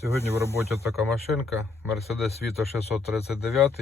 Сьогодні в роботі така машинка Mercedes Vito 639.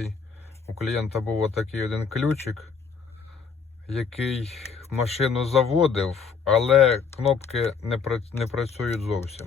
У клієнта був отакий один ключик, який машину заводив, але кнопки не, працюють зовсім.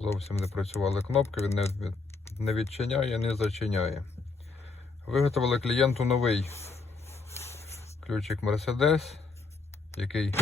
Зовсім не працювали кнопки, він не, не відчиняє, не зачиняє. Виготовили клієнту новий ключик Mercedes, який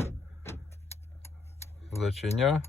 зачиня,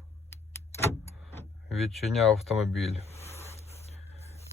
відчиняв автомобіль.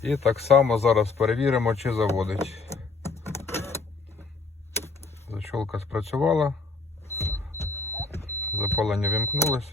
І так само зараз перевіримо, чи заводить. Защолка спрацювала. Запалення вимкнулось.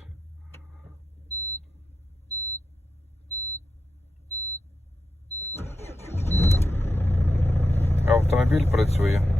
Автомобіль працює.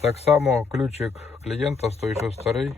Так само ключик клієнта, той, що старий,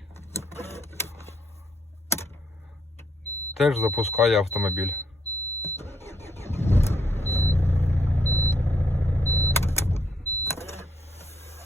теж запускає автомобіль.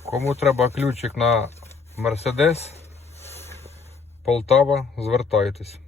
Кому треба ключик на Mercedes, Полтава, звертайтесь.